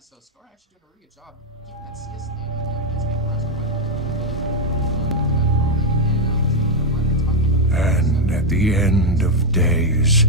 guys, so Scar actually doing a really good job keeping that CS. And at the end of days,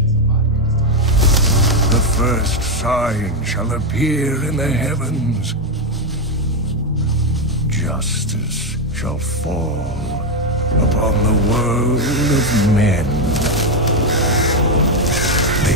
the first sign shall appear in the heavens. Justice shall fall upon the world of men.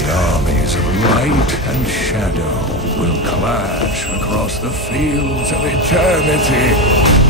Armies of light and shadow will clash across the fields of eternity.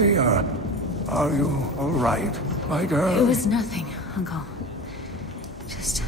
Leah, uh, are you all right, my girl? It was nothing, Uncle. Just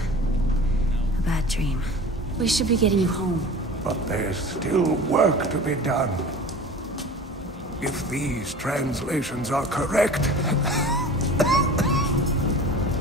a bad dream. We should be getting you home. But there's still work to be done. If these translations are correct,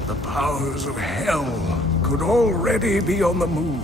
the powers of hell could already be on the move.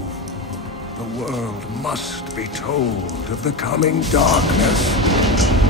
The world must be told of the coming darkness.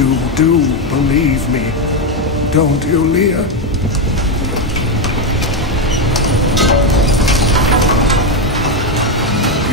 You do believe me, don't you, Leah?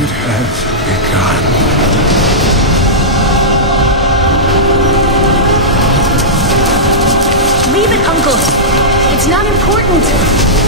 It has begun. Leave it, Uncle! It's not important!